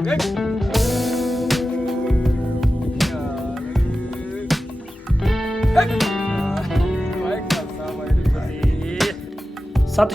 ਸਤਿ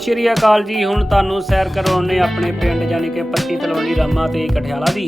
ਸ਼੍ਰੀ ਅਕਾਲ ਜੀ, ਹੁਣ ਤੁਹਾਨੂੰ ਸੈਰ ਕਰਵਾਉਣੇ ਆਪਣੇ ਪਿੰਡ ਯਾਨੀ ਕਿ ਪੱਤੀ ਤਲਵੰਡੀ ਰਾਮਾ ਤੇ ਕਠਿਆਲਾ ਦੀ।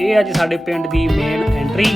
ਇਹ ਅੱਜ ਸਾਡੇ ਪਿੰਡ ਦੀ ਮੇਨ ਐਂਟਰੀ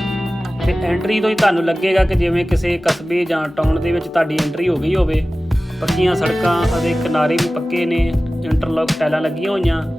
ਤੇ ਐਂਟਰੀ ਤੋਂ ਹੀ ਤੁਹਾਨੂੰ ਲੱਗੇਗਾ ਕਿ ਜਿਵੇਂ ਕਿਸੇ ਕਸਬੇ ਜਾਂ ਟਾਊਨ ਦੇ ਵਿੱਚ ਤੁਹਾਡੀ ਐਂਟਰੀ ਹੋ ਗਈ ਹੋਵੇ। ਪੱਕੀਆਂ ਸੜਕਾਂ ਅਤੇ ਕਿਨਾਰੇ ਵੀ ਪੱਕੇ ਨੇ ਇੰਟਰਲੌਕ ਟਾਈਲਾਂ ਲੱਗੀਆਂ ਹੋਈਆਂ।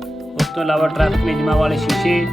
ਤੋਂ ਇਲਾਵਾ ਟ੍ਰੈਫਿਕ ਨਿਯਮਾਂ ਵਾਲੇ ਸ਼ੀਸ਼ੇ,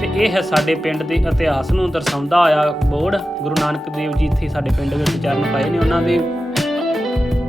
ਤੇ ਇਹ ਹੈ ਸਾਡੇ ਪਿੰਡ ਦੇ ਇਤਿਹਾਸ ਨੂੰ ਦਰਸਾਉਂਦਾ ਹੋਇਆ ਬੋਰਡ। ਗੁਰੂ ਨਾਨਕ ਦੇਵ ਜੀ ਇੱਥੇ ਸਾਡੇ ਪਿੰਡ ਵਿੱਚ ਚਰਨ ਪਾਏ ਨੇ ਉਹਨਾਂ ਦੇ।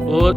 ਉਹ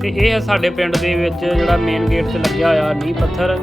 ਤੇ ਇਹ ਹੈ ਸਾਡੇ ਪਿੰਡ ਦੇ ਵਿੱਚ ਜਿਹੜਾ ਮੇਨ ਗੇਟ ਤੇ ਲੱਗਿਆ ਹੋਇਆ ਨੀਂਹ ਪੱਥਰ।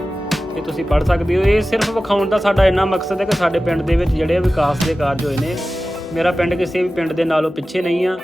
ਇਹ ਤੁਸੀਂ ਪੜ੍ਹ ਸਕਦੇ ਹੋ। ਇਹ ਸਿਰਫ ਵਿਖਾਉਣ ਦਾ ਸਾਡਾ ਇੰਨਾ ਮਕਸਦ ਹੈ ਕਿ ਸਾਡੇ ਪਿੰਡ ਦੇ ਵਿੱਚ ਜਿਹੜੇ ਵਿਕਾਸ ਦੇ ਕਾਰਜ ਹੋਏ ਨੇ, ਮੇਰਾ ਪਿੰਡ ਕਿਸੇ ਵੀ ਪਿੰਡ ਦੇ ਨਾਲੋਂ ਪਿੱਛੇ ਨਹੀਂ ਆ।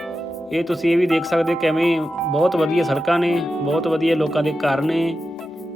ਇਹ ਤੁਸੀਂ ਇਹ ਵੀ ਦੇਖ ਸਕਦੇ ਕਿਵੇਂ ਬਹੁਤ ਵਧੀਆ ਸੜਕਾਂ ਨੇ, ਬਹੁਤ ਵਧੀਆ ਲੋਕਾਂ ਦੇ ਘਰ ਨੇ।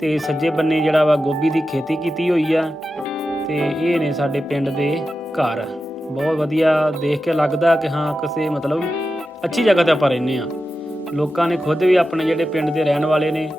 ਤੇ ਸੱਜੇ ਬੰਨੇ ਜਿਹੜਾ ਵਾ ਗੋਭੀ ਦੀ ਖੇਤੀ ਕੀਤੀ ਹੋਈ ਆ ਤੇ ਇਹ ਨੇ ਸਾਡੇ ਪਿੰਡ ਦੇ ਘਰ। ਬਹੁਤ ਵਧੀਆ ਦੇਖ ਕੇ ਲੱਗਦਾ ਕਿ ਹਾਂ ਕਿਸੇ ਮਤਲਬ ਅੱਛੀ ਜਗ੍ਹਾ ਤੇ ਆਪਾਂ ਰਹਿੰਦੇ ਆ ਲੋਕਾਂ ਨੇ ਖੁਦ ਵੀ ਆਪਣੇ ਜਿਹੜੇ ਪਿੰਡ ਦੇ ਰਹਿਣ ਵਾਲੇ ਨੇ,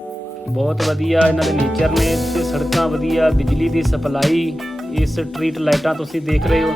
ਬਹੁਤ ਵਧੀਆ ਇਹਨਾਂ ਦੇ ਨੇਚਰ ਨੇ ਤੇ ਸੜਕਾਂ ਵਧੀਆ, ਬਿਜਲੀ ਦੀ ਸਪਲਾਈ ਇਹ ਸਟਰੀਟ ਲਾਈਟਾਂ ਤੁਸੀਂ ਦੇਖ ਰਹੇ ਹੋ।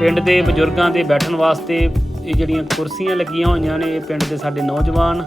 ਪਿੰਡ ਦੇ ਬਜ਼ੁਰਗਾਂ ਦੇ ਬੈਠਣ ਵਾਸਤੇ ਇਹ ਜਿਹੜੀਆਂ ਕੁਰਸੀਆਂ ਲੱਗੀਆਂ ਹੋਈਆਂ ਨੇ, ਇਹ ਪਿੰਡ ਦੇ ਸਾਡੇ ਨੌਜਵਾਨ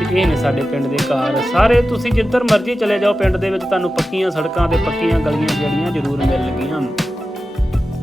ਤੇ ਇਹ ਨੇ ਸਾਡੇ ਪਿੰਡ ਦੇ ਘਰ। ਸਾਰੇ ਤੁਸੀਂ ਜਿੱਧਰ ਮਰਜ਼ੀ ਚਲੇ ਜਾਓ, ਪਿੰਡ ਦੇ ਵਿੱਚ ਤੁਹਾਨੂੰ ਪੱਕੀਆਂ ਸੜਕਾਂ ਤੇ ਪੱਕੀਆਂ ਗਲੀਆਂ ਜਿਹੜੀਆਂ ਜ਼ਰੂਰ ਮਿਲਣਗੀਆਂ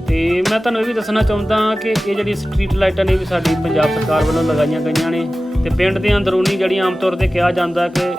ਤੇ ਮੈਂ ਤੁਹਾਨੂੰ ਇਹ ਵੀ ਦੱਸਣਾ ਚਾਹੁੰਦਾ ਕਿ ਇਹ ਜਿਹੜੀ ਸਟਰੀਟ ਲਾਈਟਾਂ ਨੇ ਵੀ ਸਾਡੀ ਪੰਜਾਬ ਸਰਕਾਰ ਵੱਲੋਂ ਲਗਾਈਆਂ ਗਈਆਂ ਨੇ। ਤੇ ਪਿੰਡ ਦੇ ਅੰਦਰੂਨੀ ਜਿਹੜੀਆਂ ਆਮ ਤੌਰ ਤੇ ਕਿਹਾ ਜਾਂਦਾ ਕਿ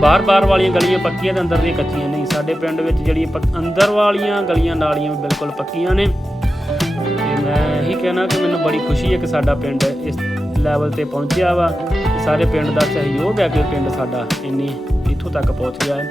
ਬਾਹਰ-ਬਾਹਰ ਵਾਲੀਆਂ ਗਲੀਆਂ ਪੱਕੀਆਂ ਤੇ ਅੰਦਰ ਦੀਆਂ ਕੱਚੀਆਂ ਨਹੀਂ। ਸਾਡੇ ਪਿੰਡ ਵਿੱਚ ਜਿਹੜੀਆਂ ਪੱਕ- ਅੰਦਰ ਵਾਲੀਆਂ ਗਲੀਆਂ ਨਾਲੀਆਂ ਵੀ ਬਿਲਕੁਲ ਪੱਕੀਆਂ ਨੇ। ਤੇ ਮੈਂ ਇਹੀ ਕਹਿਣਾ ਕਿ ਮੈਨੂੰ ਬੜੀ ਖੁਸ਼ੀ ਹੈ ਕਿ ਸਾਡਾ ਪਿੰਡ ਇਸ ਲੈਵਲ ਤੇ ਪਹੁੰਚਿਆ ਵਾ। ਸਾਰੇ ਪਿੰਡ ਦਾ ਸਹਿਯੋਗ ਹੈ ਕਿ ਪਿੰਡ ਸਾਡਾ ਇੰਨੀ ਇੱਥੋਂ ਤੱਕ ਪਹੁੰਚ ਗਿਆ ਹੈ।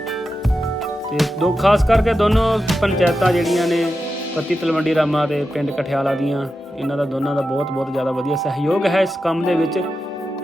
ਤੇ ਦੋ ਖਾਸ ਕਰਕੇ ਦੋਨੋਂ ਪੰਚਾਇਤਾਂ ਜਿਹੜੀਆਂ ਨੇ ਪੱਤੀ ਤਲਵੰਡੀ ਰਾਮਾ ਤੇ ਪਿੰਡ ਕਠਿਆਲਾ ਦੀਆਂ, ਇਹਨਾਂ ਦਾ ਦੋਨਾਂ ਦਾ ਬਹੁਤ ਬਹੁਤ ਜ਼ਿਆਦਾ ਵਧੀਆ ਸਹਿਯੋਗ ਹੈ ਇਸ ਕੰਮ ਦੇ ਵਿੱਚ।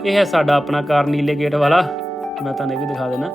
ਇਹ ਹੈ ਸਾਡਾ ਆਪਣਾ ਘਰ ਨੀਲੇ ਗੇਟ ਵਾਲਾ। ਮੈਂ ਤੁਹਾਨੂੰ ਇਹ ਵੀ ਦਿਖਾ ਦੇਣਾ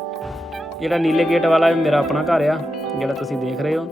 ਜਿਹੜਾ ਨੀਲੇ ਗੇਟ ਵਾਲਾ ਮੇਰਾ ਆਪਣਾ ਘਰ ਆ, ਜਿਹੜਾ ਤੁਸੀਂ ਦੇਖ ਰਹੇ ਹੋ।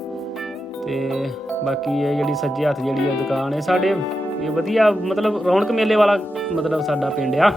ਤੇ ਬਾਕੀ ਇਹ ਜਿਹੜੀ ਸੱਜੇ ਹੱਥ ਜਿਹੜੀ ਇਹ ਦੁਕਾਨ ਹੈ ਸਾਡੇ ਇਹ ਵਧੀਆ ਮਤਲਬ ਰੌਣਕ ਮੇਲੇ ਵਾਲਾ ਮਤਲਬ ਸਾਡਾ ਪਿੰਡ ਆ।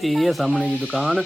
ਤੇ ਇਹ ਸਾਹਮਣੇ ਦੀ ਦੁਕਾਨ।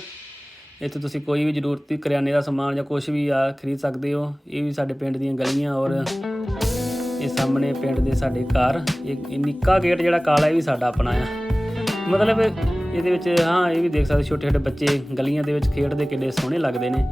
ਇੱਥੇ ਤੁਸੀਂ ਕੋਈ ਵੀ ਜ਼ਰੂਰਤੀ, ਕਰਿਆਨੇ ਦਾ ਸਮਾਨ ਜਾਂ ਕੁਝ ਵੀ ਆ ਖਰੀਦ ਸਕਦੇ ਹੋ। ਇਹ ਵੀ ਸਾਡੇ ਪਿੰਡ ਦੀਆਂ ਗਲੀਆਂ ਔਰ ਇਹ ਸਾਹਮਣੇ ਪਿੰਡ ਦੇ ਸਾਡੇ ਘਰ। ਇਹ ਨਿੱਕਾ ਗੇਟ ਜਿਹੜਾ ਕਾਲਾ, ਇਹ ਵੀ ਸਾਡਾ ਆਪਣਾ ਆ। ਮਤਲਬ ਇਹਦੇ ਵਿੱਚ, ਹਾਂ, ਇਹ ਵੀ ਦੇਖ ਸਕਦੇ ਛੋਟੇ ਛੋਟੇ ਬੱਚੇ ਗਲੀਆਂ ਦੇ ਵਿੱਚ ਖੇਡਦੇ ਕਿੱਡੇ ਸੋਹਣੇ ਲੱਗਦੇ ਨੇ।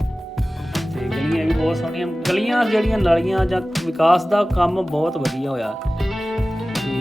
ਤੇ ਗਲੀਆਂ ਵੀ ਬਹੁਤ ਸੋਹਣੀਆਂ। ਗਲੀਆਂ ਜਿਹੜੀਆਂ ਨਾਲੀਆਂ ਜਾਂ ਵਿਕਾਸ ਦਾ ਕੰਮ ਬਹੁਤ ਵਧੀਆ ਹੋਇਆ।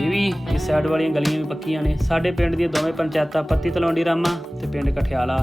ਇਹ ਵੀ ਇਸ ਸਾਈਡ ਵਾਲੀਆਂ ਗਲੀਆਂ ਵੀ ਪੱਕੀਆਂ ਨੇ। ਸਾਡੇ ਪਿੰਡ ਦੀਆਂ ਦੋਵੇਂ ਪੰਚਾਇਤਾਂ ਪੱਤੀ ਤਲਵੰਡੀ ਰਾਮਾ ਤੇ ਪਿੰਡ ਕਠਿਆਲਾ।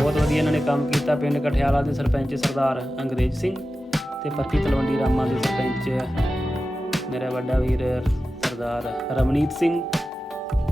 ਬਹੁਤ ਵਧੀਆ ਇਹਨਾਂ ਨੇ ਕੰਮ ਕੀਤਾ ਪਿੰਡ ਕਠਿਆਲਾ ਦੇ ਸਰਪੰਚ ਸਰਦਾਰ ਅੰਗਰੇਜ਼ ਸਿੰਘ ਤੇ ਪੱਤੀ ਤਲਵੰਡੀ ਰਾਮਾ ਦੇ ਸਰਪੰਚ ਮੇਰਾ ਵੱਡਾ ਵੀਰ ਸਰਦਾਰ ਰਮਨੀਤ ਸਿੰਘ।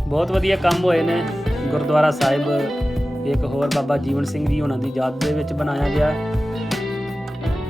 ਬਹੁਤ ਵਧੀਆ ਕੰਮ ਹੋਏ ਨੇ। ਗੁਰਦੁਆਰਾ ਸਾਹਿਬ, ਇੱਕ ਹੋਰ ਬਾਬਾ ਜੀਵਨ ਸਿੰਘ ਜੀ ਉਹਨਾਂ ਦੀ ਯਾਦ ਦੇ ਵਿੱਚ ਬਣਾਇਆ ਗਿਆ।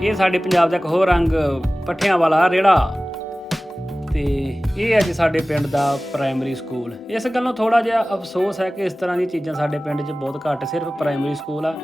ਇਹ ਸਾਡੇ ਪੰਜਾਬ ਦਾ ਇੱਕ ਹੋਰ ਰੰਗ ਪੱਠਿਆਂ ਵਾਲਾ ਰੇੜਾ। ਤੇ ਇਹ ਹੈ ਜੀ ਸਾਡੇ ਪਿੰਡ ਦਾ ਪ੍ਰਾਇਮਰੀ ਸਕੂਲ ਇਸ ਗੱਲੋਂ ਥੋੜਾ ਜਿਹਾ ਅਫਸੋਸ ਹੈ ਕਿ ਇਸ ਤਰ੍ਹਾਂ ਦੀਆਂ ਚੀਜ਼ਾਂ ਸਾਡੇ ਪਿੰਡ 'ਚ ਬਹੁਤ ਘੱਟ ਸਿਰਫ ਪ੍ਰਾਇਮਰੀ ਸਕੂਲ ਆ।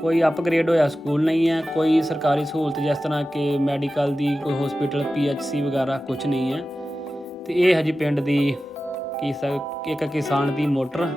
ਕੋਈ ਅਪਗ੍ਰੇਡ ਹੋਇਆ ਸਕੂਲ ਨਹੀਂ ਹੈ, ਕੋਈ ਸਰਕਾਰੀ ਸਹੂਲਤ ਜਿਸ ਤਰ੍ਹਾਂ ਕਿ ਮੈਡੀਕਲ ਦੀ, ਕੋਈ ਹਸਪੀਟਲ ਪੀਐਚਸੀ ਵਗੈਰਾ ਕੁਝ ਨਹੀਂ ਹੈ। ਤੇ ਇਹ ਹੈ ਜੀ ਪਿੰਡ ਦੀ ਇੱਕ ਕਿਸਾਨ ਦੀ ਮੋਟਰ।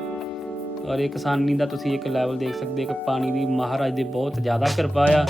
ਔਰ ਇਹ ਕਿਸਾਨੀ ਦਾ ਤੁਸੀਂ ਇੱਕ ਲੈਵਲ ਦੇਖ ਸਕਦੇ ਕਿ ਪਾਣੀ ਦੀ ਮਹਾਰਾਜ ਦੀ ਬਹੁਤ ਜ਼ਿਆਦਾ ਕਿਰਪਾ ਆ।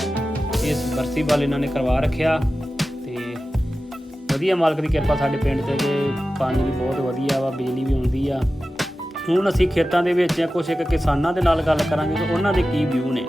ਇਸ ਬਰਸੀ ਵਾਲ ਇਹਨਾਂ ਨੇ ਕਰਵਾ ਰੱਖਿਆ। ਵਧੀਆ ਮਾਲਕ ਦੀ ਕਿਰਪਾ ਸਾਡੇ ਪਿੰਡ ਤੇ ਕਿ ਪਾਣੀ ਵੀ ਬਹੁਤ ਵਧੀਆ ਵਾ, ਬਿਜਲੀ ਵੀ ਆਉਂਦੀ ਆ। ਹੁਣ ਅਸੀਂ ਖੇਤਾਂ ਦੇ ਵਿੱਚ ਕੁਝ ਇੱਕ ਕਿਸਾਨਾਂ ਦੇ ਨਾਲ ਗੱਲ ਕਰਾਂਗੇ ਕਿ ਉਹਨਾਂ ਦੇ ਕੀ ਵਿਊ ਨੇ।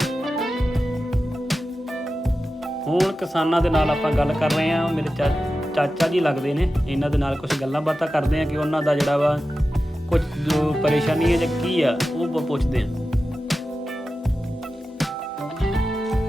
ਹੁਣ ਕਿਸਾਨਾਂ ਦੇ ਨਾਲ ਆਪਾਂ ਗੱਲ ਕਰ ਰਹੇ ਹਾਂ, ਮੇਰੇ ਚਾ- ਚਾਚਾ ਜੀ ਲੱਗਦੇ ਨੇ, ਇਹਨਾਂ ਦੇ ਨਾਲ ਕੁਝ ਗੱਲਾਂ ਬਾਤਾਂ ਕਰਦੇ ਆ ਕਿ ਉਹਨਾਂ ਦਾ ਜਿਹੜਾ ਵਾ ਕੁਝ ਪਰੇਸ਼ਾਨੀ ਹੈ ਜਾਂ ਕੀ ਆ, ਉਹ ਪੁੱਛਦੇ ਆ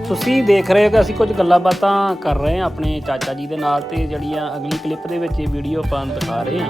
ਤੁਸੀਂ ਦੇਖ ਰਹੇ ਹੋ ਕਿ ਅਸੀਂ ਕੁਝ ਗੱਲਾਂ ਬਾਤਾਂ ਕਰ ਰਹੇ ਹਾਂ ਆਪਣੇ ਚਾਚਾ ਜੀ ਦੇ ਨਾਲ ਤੇ ਜਿਹੜੀਆਂ ਅਗਲੀ ਕਲਿੱਪ ਦੇ ਵਿੱਚ ਇਹ ਵੀਡੀਓ ਆਪਾਂ ਦਿਖਾ ਰਹੇ ਹਾਂ।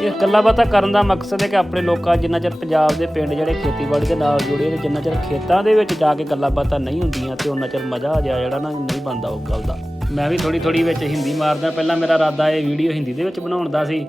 ਇਹ ਗੱਲਾਂ ਬਾਤਾਂ ਕਰਨ ਦਾ ਮਕਸਦ ਹੈ ਕਿ ਆਪਣੇ ਲੋਕਾਂ ਜਿੰਨਾ ਚਿਰ ਪੰਜਾਬ ਦੇ ਪਿੰਡ ਜਿਹੜੇ ਖੇਤੀਬਾੜੀ ਦੇ ਨਾਲ ਜੁੜੇ ਨੇ, ਜਿੰਨਾ ਚਿਰ ਖੇਤਾਂ ਦੇ ਵਿੱਚ ਜਾ ਕੇ ਗੱਲਾਂ ਬਾਤਾਂ ਨਹੀਂ ਹੁੰਦੀਆਂ ਤੇ ਉਹਨਾਂ ਚਿਰ ਮਜ਼ਾ ਆ ਜਿਹੜਾ ਨਾ ਨਹੀਂ ਬਣਦਾ ਉਹ ਗੱਲ ਦਾ। ਮੈਂ ਵੀ ਥੋੜੀ ਥੋੜੀ ਵਿੱਚ ਹਿੰਦੀ ਮਾਰਦਾ, ਪਹਿਲਾਂ ਮੇਰਾ ਇਰਾਦਾ ਇਹ ਵੀਡੀਓ ਹਿੰਦੀ ਦੇ ਵਿੱਚ ਬਣਾਉਣ ਦਾ ਸੀ,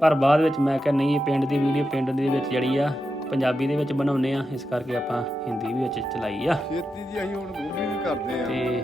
ਪਰ ਬਾਅਦ ਵਿੱਚ ਮੈਂ ਕਿਹਾ ਨਹੀਂ, ਇਹ ਪਿੰਡ ਦੀ ਵੀਡੀਓ ਪਿੰਡ ਦੇ ਵਿੱਚ ਜਿਹੜੀ ਆ ਪੰਜਾਬੀ ਦੇ ਵਿੱਚ ਬਣਾਉਨੇ ਆ ਇਸ ਕਰਕੇ ਆਪਾਂ ਹਿੰਦੀ ਵੀ ਵਿੱਚ ਚਲਾਈ ਆ ਖੇਤੀ ਦੀ ਅਸੀਂ ਹੁਣ ਗੋਭੀ ਵੀ ਕਰਦੇ ਆ ਤੇ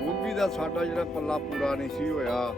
ਗੋਭੀ ਦਾ ਸਾਡਾ ਜਿਹੜਾ ਪੱਲਾ ਪੂਰਾ ਨਹੀਂ ਸੀ ਹੋਇਆ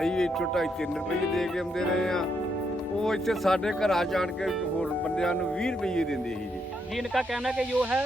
ਅਸੀਂ ਇੱਥੋਂ ਢਾਈ ਤਿੰਨ ਰੁਪਏ ਦੇ ਕੇ ਆਉਂਦੇ ਰਹੇ ਆ ਉਹ ਇੱਥੇ ਸਾਡੇ ਘਰਾਂ ਜਾਣ ਕੇ ਹੋਰ ਬੰਦਿਆਂ ਨੂੰ 20 ਰੁਪਏ ਦਿੰਦੇ ਸੀ ਜੀ जी इनका कहना है कि जो है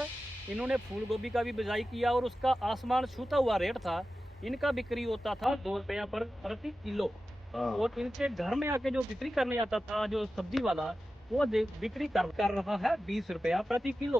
इन्होंने फूल गोभी का भी बिजाई किया और उसका आसमान छूता हुआ रेट था इनका बिक्री होता था दो रुपया पर प्रति किलो और इनके घर में आके जो बिक्री करने आता था जो सब्जी वाला वो बिक्री कर कर रहा है बीस रुपया प्रति किलो।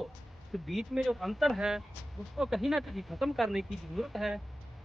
तो बीच में जो अंतर है उसको कहीं ना कहीं खत्म करने की ज़रूरत है।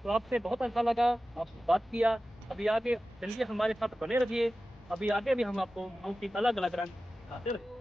तो आपसे बहुत अच्छा लगा आपसे बात किया। अभी आगे चलिए हमारे साथ बने रहिए। अभी आगे भी हम आपको गाँव की अलग अलग रंग दिखाते रहे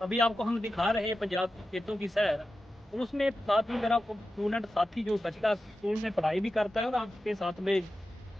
अभी आपको हम दिखा रहे हैं पंजाब खेतों की सैर। उसमें साथ में मेरा स्टूडेंट साथी जो बच्चा स्कूल में पढ़ाई भी करता है और आपके साथ में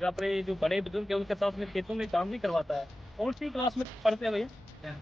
अपने जो बड़े बुज़ुर्ग है उनके साथ में खेतों में काम भी करवाता है। कौन सी क्लास में पढ़ते हैं भैया?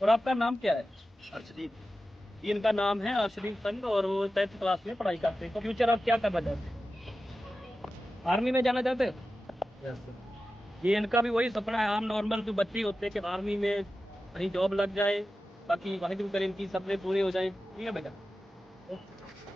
और आपका नाम क्या है? अर्शदीप। इनका नाम है अर्शदीप संघ और वो टेंथ क्लास में पढ़ाई करते हैं। तो फ्यूचर आप क्या करना चाहते हैं? आर्मी में जाना चाहते हो? ये इनका भी वही सपना है आम नॉर्मल जो बच्चे होते हैं कि आर्मी में कहीं जॉब लग जाए बाकी वाहिगुरु करें इनकी सपने पूरे हो जाए। ठीक है बेटा?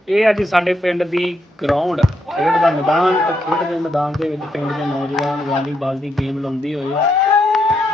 ਇਹ ਅੱਜ ਸਾਡੇ ਪਿੰਡ ਦੀ ਗਰਾਊਂਡ ਖੇਡ ਦਾ ਮੈਦਾਨ, ਤੇ ਖੇਡ ਦੇ ਮੈਦਾਨ ਦੇ ਵਿੱਚ ਪਿੰਡ ਦੇ ਨੌਜਵਾਨ ਵਾਲੀਬਾਲ ਦੀ ਗੇਮ ਲਾਉਂਦੀ ਹੋਏ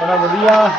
ਬੜਾ ਵਧੀਆ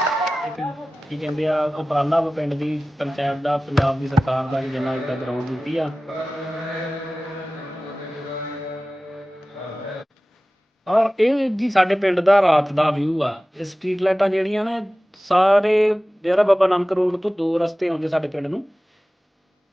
ਇੱਕ ਕੀ ਕਹਿੰਦੇ ਆ, ਉਪਰਾਲਾ ਪਿੰਡ ਦੀ, ਪੰਚਾਇਤ ਦਾ, ਪੰਜਾਬ ਦੀ ਸਰਕਾਰ ਦਾ ਜਿੰਨਾ ਇੱਕ ਗਰਾਊਂਡ ਦਿੱਤੀ ਆ। ਔਰ ਇਹ ਜੀ ਸਾਡੇ ਪਿੰਡ ਦਾ ਰਾਤ ਦਾ ਵਿਊ ਆ। ਇਹ ਸਟਰੀਟ ਲਾਈਟਾਂ ਜਿਹੜੀਆਂ ਨੇ, ਸਾਰੇ ਡੇਰਾ ਬਾਬਾ ਨਾਨਕ ਰੋਡ ਤੋਂ ਦੋ ਰਸਤੇ ਆਉਂਦੇ ਸਾਡੇ ਪਿੰਡ ਨੂੰ।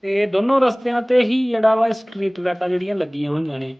ਤੇ ਦੋਨੋਂ ਰਸਤਿਆਂ ਤੇ ਹੀ ਜਿਹੜਾ ਵਾ ਸਟਰੀਟ ਲਾਈਟਾਂ ਜਿਹੜੀਆਂ ਲੱਗੀਆਂ ਹੋਈਆਂ ਨੇ।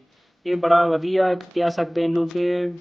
ਇਹ ਬੜਾ ਵਧੀਆ ਕਹਿ ਸਕਦੇ ਇਹਨੂੰ ਕਿ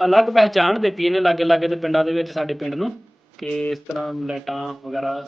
ਅਲੱਗ ਪਹਿਚਾਣ ਦਿੱਤੀ ਇਹਨੇ ਲਾਗੇ ਲਾਗੇ ਦੇ ਪਿੰਡਾਂ ਦੇ ਵਿੱਚ ਸਾਡੇ ਪਿੰਡ ਨੂੰ ਕਿ ਇਸ ਤਰ੍ਹਾਂ ਲਾਈਟਾਂ ਵਗੈਰਾ।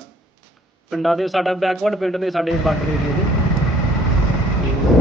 ਪਿੰਡਾਂ ਦੇ ਸਾਡਾ ਬੈਕਵਰਡ ਪਿੰਡ ਨੇ ਸਾਡੇ ਬਾਰਡਰ ਏਰੀਏ ਦੇ।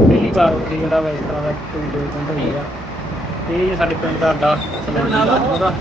ਪਹਿਲੀ ਵਾਰ ਉੱਥੇ ਜਿਹੜਾ ਵਾ ਇਸ ਤਰ੍ਹਾਂ ਦਾ ਟੂਲ ਪਿੰਡ ਹੋਈ ਆ ਤੇ ਇਹ ਸਾਡੇ ਪਿੰਡ ਦਾ ਅੱਡਾ ਸਲੈਂਡਰ ਦਾ ਉਹਦਾ।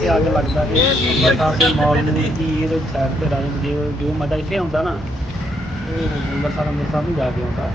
ਇਹ ਅੱਗ ਲੱਗਦਾ ਕਿ ਅੰਮ੍ਰਿਤਸਰ ਦੇ ਮਾਲ ਨੂੰ ਕੀ ਇਹਦੇ ਸਾਈਡ ਤੇ ਰਾਜ ਜੇ ਜੋ ਮਜ਼ਾ ਇੱਥੇ ਆਉਂਦਾ ਨਾ ਉਹ ਅੰਮ੍ਰਿਤਸਰ ਅੰਮ੍ਰਿਤਸਰ ਨੂੰ ਜਾ ਕੇ ਆਉਂਦਾ।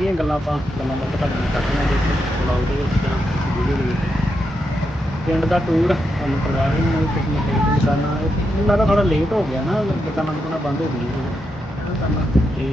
ਇਹ ਗੱਲਾਂ ਆਪਾਂ ਗੱਲਾਂ ਬਾਤਾਂ ਤੁਹਾਡੇ ਨਾਲ ਕਰਦੇ ਹਾਂ ਦੇਖੋ ਬਲੌਗ ਦੇ ਵਿੱਚ ਜਾਂ ਵੀਡੀਓ ਦੇ ਵਿੱਚ। ਪਿੰਡ ਦਾ ਟੂਰ ਤੁਹਾਨੂੰ ਕਰਵਾ ਰਹੇ ਹਾਂ ਕੁਝ ਨਾ। ਦੁਕਾਨਾਂ ਮੈਨੂੰ ਲੱਗਦਾ ਥੋੜਾ ਲੇਟ ਹੋ ਗਿਆ ਨਾ, ਦੁਕਾਨਾਂ ਦੁਕਾਨਾਂ ਬੰਦ ਹੋ ਗਈਆਂ। ਤੇ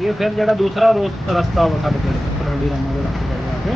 ਇਹ ਫਿਰ ਜਿਹੜਾ ਦੂਸਰਾ ਰੋਸ ਰਸਤਾ ਵਾ ਸਾਡੇ ਪਿੰਡ ਪਰੌਂਡੀ ਰਾਮਾ ਦੇ ਰਸਤੇ ਜਾ ਕੇ।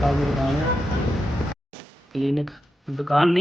ਕਾਬੂ ਦੁਕਾਨ ਕਲੀਨਿਕ ਦੁਕਾਨ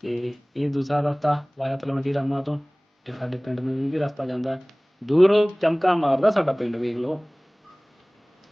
ਤੇ ਇਹ ਦੂਸਰਾ ਰਸਤਾ ਵਾਇਆ ਤਲਵੰਡੀ ਰਾਮਾ ਤੋਂ। ਤੇ ਸਾਡੇ ਪਿੰਡ ਨੂੰ ਵੀ ਰਸਤਾ ਜਾਂਦਾ ਦੂਰ ਚਮਕਾ ਮਾਰਦਾ ਸਾਡਾ ਪਿੰਡ, ਵੇਖ ਲਓ।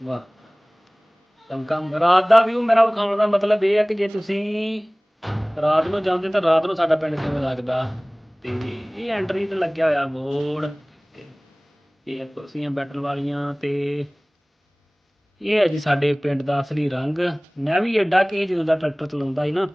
ਵਾਹ। ਚਮਕਾ ਰਾਤ ਦਾ ਵਿਊ ਮੇਰਾ ਵਿਖਾਉਣ ਦਾ ਮਤਲਬ ਇਹ ਹੈ ਕਿ ਜੇ ਤੁਸੀਂ ਰਾਤ ਨੂੰ ਜਾਂਦੇ ਤਾਂ ਰਾਤ ਨੂੰ ਸਾਡਾ ਪਿੰਡ ਕਿਵੇਂ ਲੱਗਦਾ? ਤੇ ਇਹ ਐਂਟਰੀ ਤੇ ਲੱਗਿਆ ਹੋਇਆ ਬੋਰਡ। ਇਹ ਕੁਰਸੀਆਂ ਬੈਠਣ ਵਾਲੀਆਂ ਤੇ ਇਹ ਹੈ ਜੀ ਸਾਡੇ ਪਿੰਡ ਦਾ ਅਸਲੀ ਰੰਗ। ਮੈਂ ਵੀ ਐਡਾ ਕਿ ਜਦੋਂ ਦਾ ਟਰੈਕਟਰ ਚਲਾਉਂਦਾ ਸੀ ਨਾ,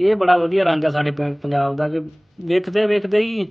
ਇਹ ਬੜਾ ਵਧੀਆ ਰੰਗ ਹੈ ਸਾਡੇ ਪਿੰਡ ਪੰਜਾਬ ਦਾ ਕਿ ਵੇਖਦੇ ਵੇਖਦੇ ਹੀ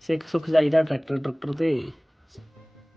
ਸਿੱਖ ਸੁੱਖ ਜਾਈਦਾ ਟਰੈਕਟਰ ਟਰੈਕਟਰ ਤੇ।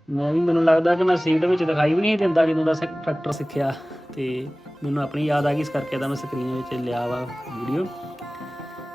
ਮੈਂ ਵੀ ਮੈਨੂੰ ਲੱਗਦਾ ਕਿ ਮੈਂ ਸੀਟ ਵਿੱਚ ਦਿਖਾਈ ਵੀ ਨਹੀਂ ਦਿੰਦਾ ਜਦੋਂ ਦਾ ਸਿੱਖ- ਟਰੈਕਟਰ ਸਿੱਖਿਆ ਤੇ ਮੈਨੂੰ ਆਪਣੀ ਯਾਦ ਆ ਗਈ, ਇਸ ਕਰਕੇ ਤਾਂ ਮੈਂ ਸਕਰੀਨ ਵਿੱਚ ਲਿਆ ਵਾ ਵੀਡੀਓ।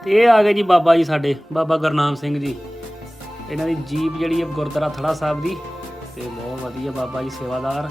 ਤੇ ਇਹ ਆ ਗਏ ਜੀ ਬਾਬਾ ਜੀ ਸਾਡੇ, ਬਾਬਾ ਗੁਰਨਾਮ ਸਿੰਘ ਜੀ। ਇਹਨਾਂ ਦੀ ਜੀਪ ਜਿਹੜੀ ਹੈ ਗੁਰਦੁਆਰਾ ਥੜਾ ਸਾਹਿਬ ਦੀ। ਤੇ ਬਹੁਤ ਵਧੀਆ ਬਾਬਾ ਜੀ ਸੇਵਾਦਾਰ।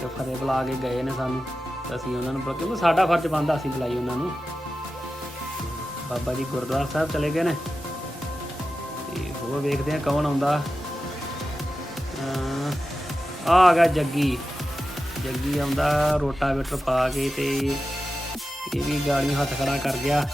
ਤੇ ਫਤਿਹ ਬੁਲਾ ਕੇ ਗਏ ਨੇ ਸਾਨੂੰ। ਤੇ ਅਸੀਂ ਉਹਨਾਂ ਨੂੰ ਕਿਉਂਕਿ ਸਾਡਾ ਫਰਜ਼ ਬਣਦਾ ਅਸੀਂ ਬੁਲਾਈ ਉਹਨਾਂ ਨੂੰ। ਬਾਬਾ ਜੀ ਗੁਰਦੁਆਰਾ ਸਾਹਿਬ ਚਲੇ ਗਏ ਨੇ। ਤੇ ਹੋਰ ਵੇਖਦੇ ਆ ਕੌਣ ਆਉਂਦਾ। ਅਹ ਆ ਆ ਗਿਆ ਜੱਗੀ। ਜੱਗੀ ਆਉਂਦਾ ਰੋਟਾਵੇਟਰ ਪਾ ਕੇ ਤੇ ਇਹ ਵੀ ਗਾੜੀ ਹੱਥ ਖੜਾ ਕਰ ਗਿਆ।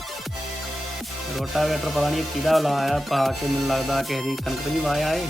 ਰੋਟਾਵੇਟਰ ਪਤਾ ਨਹੀਂ ਕਿਹਦਾ ਲਾਇਆ, ਪਾ ਕੇ ਮੈਨੂੰ ਲੱਗਦਾ ਕਿਸੇ ਦੀ ਕਣਕ ਨਹੀਂ ਵਾਇਆ ਏ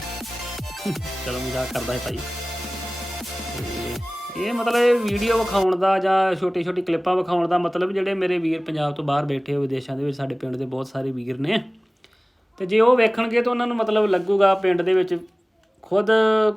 ਚਲੋ ਮਜ਼ਾਕ ਕਰਦਾ ਹੈ ਭਾਈ। ਤੇ ਇਹ ਮਤਲਬ ਇਹ ਵੀਡੀਓ ਵਿਖਾਉਣ ਦਾ ਜਾਂ ਛੋਟੀ ਛੋਟੀ ਕਲਿੱਪਾਂ ਵਿਖਾਉਣ ਦਾ ਮਤਲਬ ਜਿਹੜੇ ਮੇਰੇ ਵੀਰ ਪੰਜਾਬ ਤੋਂ ਬਾਹਰ ਬੈਠੇ ਹੋਏ ਵਿਦੇਸ਼ਾਂ ਦੇ ਵਿੱਚ, ਸਾਡੇ ਪਿੰਡ ਦੇ ਬਹੁਤ ਸਾਰੇ ਵੀਰ ਨੇ। ਤੇ ਜੇ ਉਹ ਵੇਖਣਗੇ ਤਾਂ ਉਹਨਾਂ ਨੂੰ ਮਤਲਬ ਲੱਗੂਗਾ ਪਿੰਡ ਦੇ ਵਿੱਚ ਖੁਦ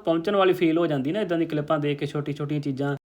ਪਹੁੰਚਣ ਵਾਲੀ ਫੀਲ ਹੋ ਜਾਂਦੀ ਨਾ ਇਦਾਂ ਦੀ ਕਲਿੱਪਾਂ ਦੇਖ ਕੇ ਛੋਟੀ ਛੋਟੀਆਂ ਚੀਜ਼ਾਂ।